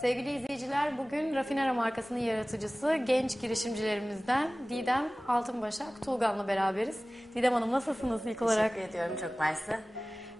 Sevgili izleyiciler, bugün Rafinera markasının yaratıcısı genç girişimcilerimizden Didem Altınbaşak Tuğgan'la beraberiz. Didem Hanım nasılsınız ilk olarak? Teşekkür ediyorum çok mersi.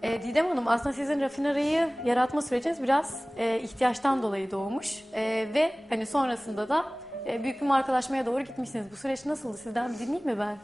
Ee, Didem Hanım aslında sizin Rafinera'yı yaratma süreciniz biraz e, ihtiyaçtan dolayı doğmuş E, ve hani sonrasında da e, büyük bir markalaşmaya doğru gitmişsiniz. Bu süreç nasıldı? Sizden bir dinleyeyim mi ben?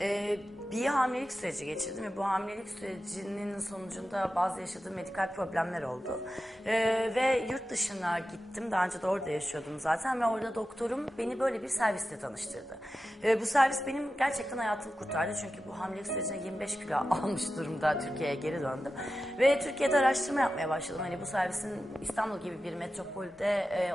Ee, bir hamilelik süreci geçirdim ve bu hamilelik sürecinin sonucunda bazı yaşadığım medikal problemler oldu. Ee, ve yurt dışına gittim. Daha önce de orada yaşıyordum zaten ve orada doktorum beni böyle bir servisle tanıştırdı. Ee, bu servis benim gerçekten hayatımı kurtardı. Çünkü bu hamilelik sürecinde 25 kilo almış durumda Türkiye'ye geri döndüm. Ve Türkiye'de araştırma yapmaya başladım. Hani bu servisin İstanbul gibi bir metropolde e,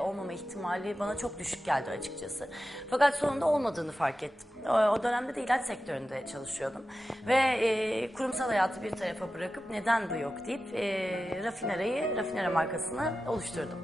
olmama ihtimali bana çok düşük geldi açıkçası. Fakat sonunda olmadığını fark ettim. O, dönemde de ilaç sektöründe çalışıyordum. Ve e, kurumsal hayatı bir tarafa bırakıp neden bu yok deyip e, Rafinera'yı, Rafinera markasını oluşturdum.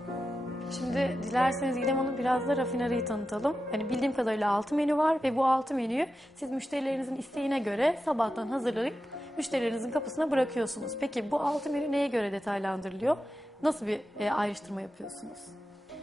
Şimdi dilerseniz Didem Hanım biraz da Rafinera'yı tanıtalım. Hani bildiğim kadarıyla 6 menü var ve bu 6 menüyü siz müşterilerinizin isteğine göre sabahtan hazırlayıp müşterilerinizin kapısına bırakıyorsunuz. Peki bu 6 menü neye göre detaylandırılıyor? Nasıl bir e, ayrıştırma yapıyorsunuz?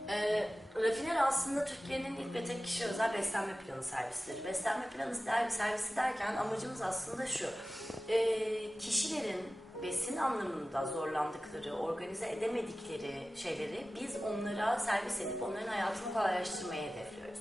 E, Rafinera aslında Türkiye'nin ilk ve tek kişi özel beslenme planı servisleri. Beslenme planı servisi derken amacımız aslında şu. E, kişilerin besin anlamında zorlandıkları, organize edemedikleri şeyleri biz onlara servis edip onların hayatını kolaylaştırmayı hedefliyoruz.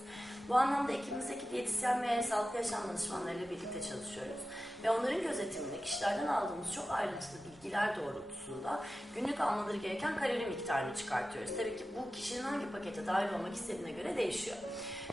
Bu anlamda ekibimizdeki diyetisyen ve sağlıklı yaşam danışmanlarıyla birlikte çalışıyoruz. Ve onların gözetiminde kişilerden aldığımız çok ayrıntılı bilgiler doğrultusunda günlük almaları gereken kalori miktarını çıkartıyoruz. Tabii ki bu kişinin hangi pakete dahil olmak istediğine göre değişiyor.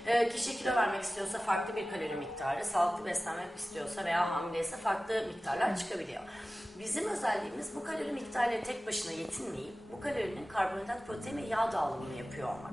Ee, kişi kilo vermek istiyorsa farklı bir kalori miktarı, sağlıklı beslenmek istiyorsa veya hamileyse farklı miktarlar çıkabiliyor. Bizim özelliğimiz bu kalori miktarları tek başına yetinmeyip bu kalorinin karbonhidrat, protein ve yağ dağılımını yapıyor olmak.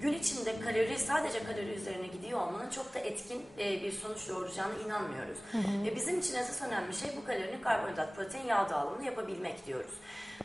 Gün içinde kalori sadece kalori üzerine gidiyor olmanın çok da etkin e, bir sonuç doğuracağına inanmıyoruz. Hı hı. E, bizim için esas önemli şey bu kalorinin karbonhidrat, protein, yağ dağılımını yapabilmek diyoruz.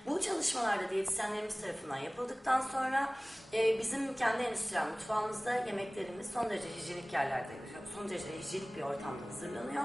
Bu çalışmalarda diyetisyenlerimiz tarafından yapıldıktan sonra e, bizim kendi endüstriyel mutfağımızda yemeklerimiz son derece hijyenik yerlerde son derece hijyenik bir ortamda hazırlanıyor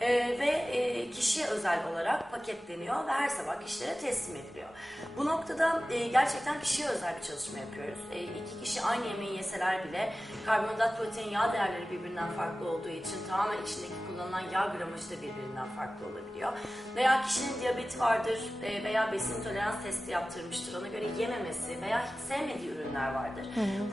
e, ve e, kişiye özel olarak paketleniyor ve her sabah kişilere teslim ediliyor. Bu noktada e, gerçekten kişiye özel bir çalışma yapıyoruz. E, iki kişi aynı yemeği yeseler bile karbonhidrat, protein, yağ değerleri birbirinden farklı olduğu için tamamen içindeki kullanılan yağ gramajı da birbirinden farklı olabiliyor. Veya kişinin diyabeti vardır e, veya besin tolerans testi yaptırmıştır. Ona göre yememesi veya hiç sevmediği ürünler vardır. Hı hı.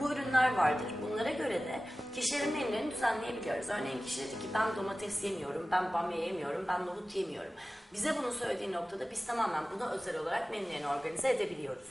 Bu ürünler vardır. Bunlara göre de kişilerin menülerini düzenleyebiliyoruz. Örneğin kişi dedi ki ben domates yemiyorum, ben bamya yemiyorum, ben nohut yemiyorum. Bize bunu söylediği noktada biz tamamen buna özel olarak menülerini organize edebiliyoruz.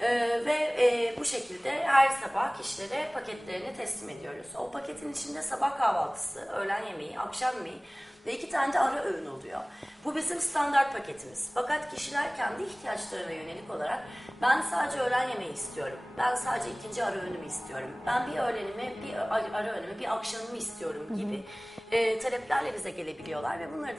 Ee, ve e, bu şekilde her sabah kişilere paketlerini teslim ediyoruz. O paketin içinde sabah kahvaltısı, öğlen yemeği, akşam yemeği ve iki tane de ara öğün oluyor. Bu bizim standart paketimiz. Fakat kişiler kendi ihtiyaçlarına yönelik olarak ben sadece öğlen yemeği istiyorum. Ben sadece ikinci ara öğünümü istiyorum. Ben bir öğlenimi, bir ara öğünümü, bir akşamımı istiyorum gibi e, taleplerle bize gelebiliyorlar ve bunları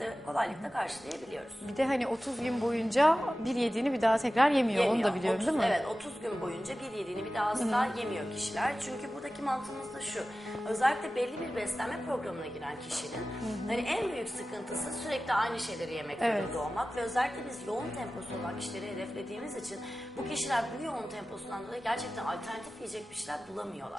da kolaylıkla karşılayabiliyoruz. Bir de hani 30 gün boyunca bir yediğini bir daha tekrar yemiyor. Yemiyor. Onu da biliyorum 30, değil mi? Evet 30 gün boyunca bir yediğini bir daha asla yemiyor kişiler. Çünkü buradaki mantığımız da şu. Özellikle belli bir beslenme programına giren kişinin hani en büyük sıkıntısı sürekli aynı şeyleri yemek Evet. zorunda olmak ve özellikle biz yoğun temposu olan kişileri hedeflediğimiz için bu kişiler bu yoğun temposundan dolayı gerçekten alternatif yiyecek bir şeyler bulamıyorlar.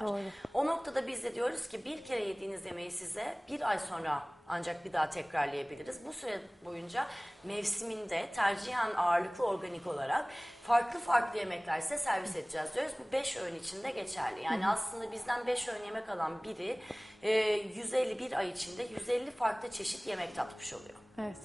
Doğru. O noktada biz de diyoruz ki bir kere yediğiniz yemeği size bir ay sonra ancak bir daha tekrarlayabiliriz. Bu süre boyunca mevsiminde tercihen ağırlıklı organik olarak farklı farklı yemekler size servis edeceğiz diyoruz. Bu 5 öğün içinde geçerli. Yani aslında bizden 5 öğün yemek alan biri e, 151 ay içinde 150 farklı çeşit yemek tatmış oluyor. Evet.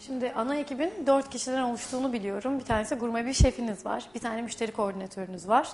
Şimdi ana ekibin dört kişiden oluştuğunu biliyorum. Bir tanesi gurme bir şefiniz var. Bir tane müşteri koordinatörünüz var.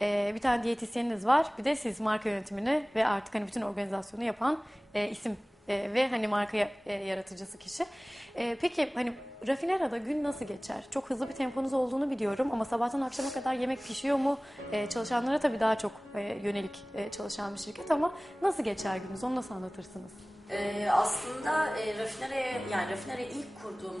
Ee, bir tane diyetisyeniniz var. Bir de siz marka yönetimini ve artık hani bütün organizasyonu yapan e, isim e, ve hani marka e, yaratıcısı kişi. E, peki hani Rafinera'da gün nasıl geçer? Çok hızlı bir temponuz olduğunu biliyorum ama sabahtan akşama kadar yemek pişiyor mu? E, çalışanlara tabii daha çok e, yönelik e, çalışan bir şirket ama nasıl geçer gününüz? Onu nasıl anlatırsınız? Ee, aslında e, rafinereye yani rafinereye ilk kurduğum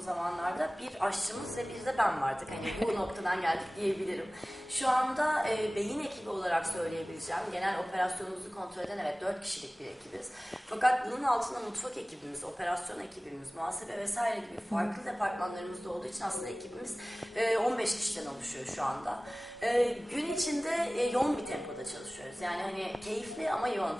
zamanlarda bir aşçımız ve bir de ben vardık. Hani bu noktadan geldik diyebilirim. Şu anda e, beyin ekibi olarak söyleyebileceğim. Genel operasyonumuzu kontrol eden evet 4 kişilik bir ekibiz. Fakat bunun altında mutfak ekibimiz, operasyon ekibimiz, muhasebe vesaire gibi farklı departmanlarımız da olduğu için aslında ekibimiz e, 15 kişiden oluşuyor şu anda. E, gün içinde e, yoğun bir tempoda çalışıyoruz. Yani hani keyifli ama yoğun.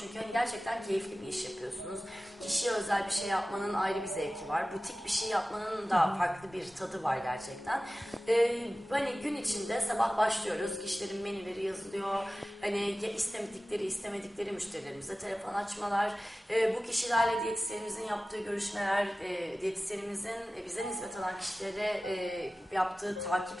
Çünkü hani gerçekten keyifli bir iş yapıyorsunuz. Kişiye özel bir şey yapmanın ayrı bir zevki var. Butik bir şey yapmanın da farklı bir tadı var gerçekten. E, hani gün içinde sabah başlıyoruz. Kişilerin menüleri yazılıyor. Hani istemedikleri istemedikleri müşterilerimize telefon açmalar. E, bu kişilerle diyetisyenimizin yaptığı görüşmeler, e, diyetisyenimizin e, bize nispet alan kişilere e, yaptığı takip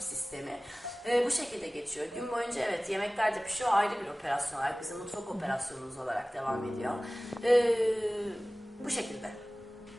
sistemi. E, bu şekilde geçiyor. Gün boyunca evet yemekler de pişiyor ayrı bir operasyon olarak bizim mutfak operasyonumuz olarak devam ediyor. E, bu şekilde.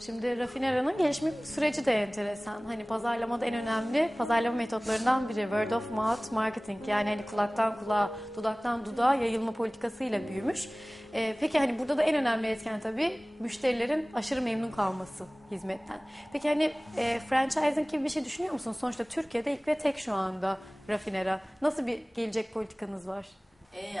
Şimdi Rafinera'nın gelişme süreci de enteresan. Hani pazarlamada en önemli pazarlama metotlarından biri word of mouth marketing. Yani hani kulaktan kulağa, dudaktan dudağa yayılma politikasıyla büyümüş. Ee, peki hani burada da en önemli etken tabii müşterilerin aşırı memnun kalması hizmetten. Peki hani e, franchising gibi bir şey düşünüyor musunuz? Sonuçta Türkiye'de ilk ve tek şu anda Rafinera. Nasıl bir gelecek politikanız var? E,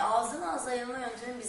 ağızdan ağza yayılma yöntemi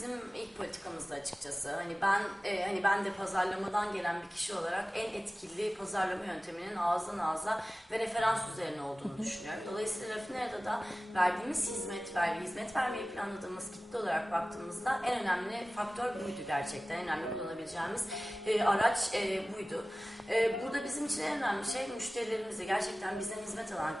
bizim ilk politikamızda açıkçası. Hani ben e, hani ben de pazarlamadan gelen bir kişi olarak en etkili pazarlama yönteminin ağızdan ağza ve referans üzerine olduğunu düşünüyorum. Dolayısıyla Rafinera'da da verdiğimiz hizmet, verdiği hizmet vermeyi planladığımız kitle olarak baktığımızda en önemli faktör buydu gerçekten. En önemli kullanabileceğimiz e, araç e, buydu. E, burada bizim için en önemli şey müşterilerimizi gerçekten bizden hizmet alan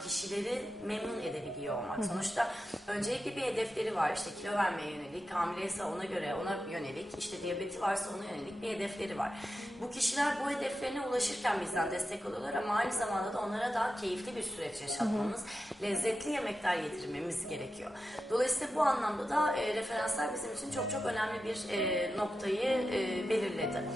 kişileri memnun edebiliyor olmak. Sonuçta öncelikle bir hedefleri var işte kilo vermeye yönelik, hamileyse ona göre ona yönelik, işte diyabeti varsa ona yönelik bir hedefleri var. Bu kişiler bu hedeflerine ulaşırken bizden destek alıyorlar ama aynı zamanda da onlara daha keyifli bir süreç yaşatmamız, lezzetli yemekler yedirmemiz gerekiyor. Dolayısıyla bu anlamda da e, referanslar bizim için çok çok önemli bir e, noktayı e, belirledi.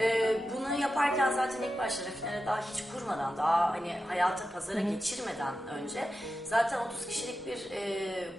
E, bunu yaparken zaten ilk başta rafinere daha hiç kurmadan, daha hani hayata pazara geçirmeden önce zaten 30 kişilik bir e,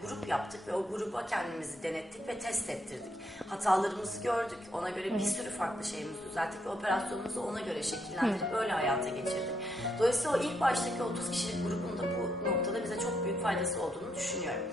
grup yaptık ve o gruba kendimizi denettik ve test ettirdik. Hatalarımızı gördük. Ona göre bir sürü farklı şeyimizi düzelttik ve operasyonumuzu ona göre şekillendirip böyle hayata geçirdik. Dolayısıyla o ilk baştaki 30 kişilik grubun da bu noktada bize çok büyük faydası olduğunu düşünüyorum.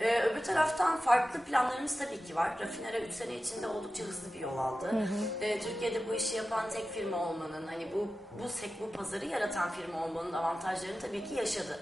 Ee, öbür taraftan farklı planlarımız tabii ki var. Rafinera 3 sene içinde oldukça hızlı bir yol aldı. Hı hı. Ee, Türkiye'de bu işi yapan tek firma olmanın, hani bu bu sek bu pazarı yaratan firma olmanın avantajlarını tabii ki yaşadı.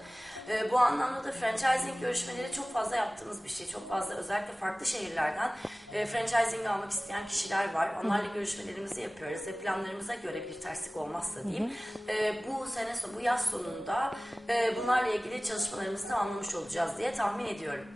Ee, bu anlamda da franchising görüşmeleri çok fazla yaptığımız bir şey. Çok fazla özellikle farklı şehirlerden e, franchising almak isteyen kişiler var. Onlarla görüşmelerimizi yapıyoruz ve planlarımıza göre bir terslik olmazsa diyeyim. E, bu sene bu yaz sonunda e, bunlarla ilgili çalışmalarımızı tamamlamış olacağız diye tahmin ediyorum.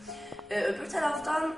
E, öbür taraftan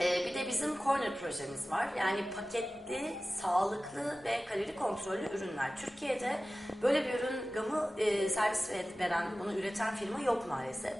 ee, bir de bizim corner projemiz var. Yani paketli, sağlıklı ve kalori kontrollü ürünler. Türkiye'de böyle bir ürün gamı e, servis veren, bunu üreten firma yok maalesef.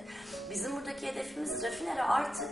Bizim buradaki hedefimiz rafinera artık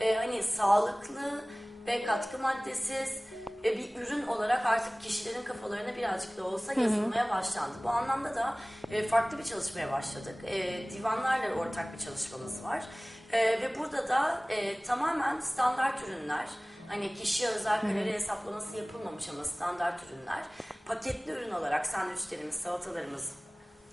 e, hani sağlıklı ve katkı maddesiz e, bir ürün olarak artık kişilerin kafalarına birazcık da olsa yazılmaya başlandı. Bu anlamda da e, farklı bir çalışmaya başladık. E, divanlarla ortak bir çalışmamız var. E, ve burada da e, tamamen standart ürünler, hani kişiye özel kalori hesaplaması yapılmamış ama standart ürünler, paketli ürün olarak sandviçlerimiz, salatalarımız,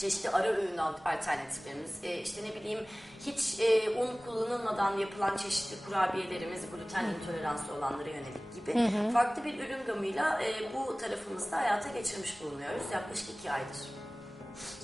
çeşitli ara öğün alternatiflerimiz, e, işte ne bileyim hiç e, un kullanılmadan yapılan çeşitli kurabiyelerimiz, gluten intoleransı olanlara yönelik gibi hı hı. farklı bir ürün gamıyla e, bu tarafımızda hayata geçirmiş bulunuyoruz yaklaşık iki aydır.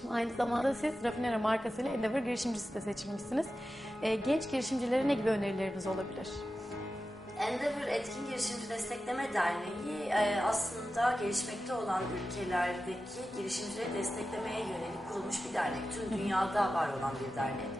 Şimdi aynı zamanda siz Rafinera markasıyla Endeavor girişimcisi de seçilmişsiniz. E, genç girişimcilere ne gibi önerileriniz olabilir? Endeavor Etkin Girişimci Destekleme Derneği e, aslında gelişmekte olan ülkelerdeki girişimcileri desteklemeye yönelik kurulmuş bir dernek. Tüm dünyada var olan bir dernek.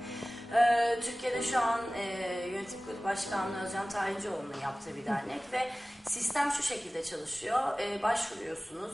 E, Türkiye'de şu an e, Yönetim Kurulu Başkanlığı Özcan Tayincioğlu'nun yaptığı bir dernek ve sistem şu şekilde çalışıyor. başvuruyorsunuz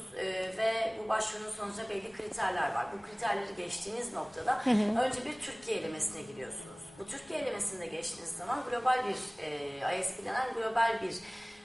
ve bu başvurunun sonucunda belli kriterler var. Bu kriterleri geçtiğiniz noktada önce bir Türkiye elemesine giriyorsunuz. Bu Türkiye elemesinde geçtiğiniz zaman global bir e, ISP denen global bir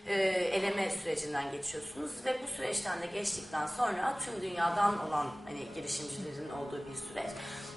e, eleme sürecinden geçiyorsunuz ve bu süreçten de geçtikten sonra tüm dünyadan olan hani girişimcilerin olduğu bir süreç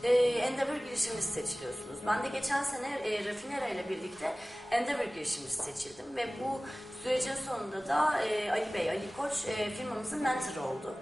e, Endeavor girişimcisi seçiliyorsunuz. Ben de geçen sene e, Rafinera ile birlikte Endeavor girişimcisi seçildim ve bu sürecin sonunda da e, Ali Bey, Ali Koç e, firmamızın mentoru oldu.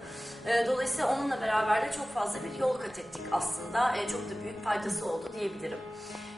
Dolayısıyla onunla beraber de çok fazla bir yol kat ettik aslında. Çok da büyük faydası oldu diyebilirim.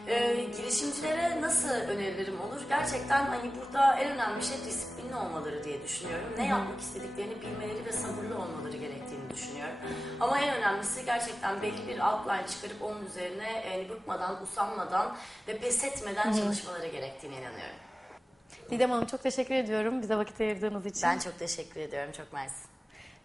Ee, girişimcilere nasıl önerilerim olur? Gerçekten hani burada en önemli şey disiplinli olmaları diye düşünüyorum. Ne yapmak istediklerini bilmeleri ve sabırlı olmaları gerektiğini düşünüyorum. Ama en önemlisi gerçekten belli bir outline çıkarıp onun üzerine yani bıkmadan, usanmadan ve pes etmeden çalışmaları gerektiğine inanıyorum. Didem Hanım çok teşekkür ediyorum bize vakit ayırdığınız için. Ben çok teşekkür ediyorum. Çok mersi.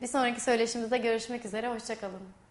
Bir sonraki söyleşimizde görüşmek üzere. Hoşçakalın.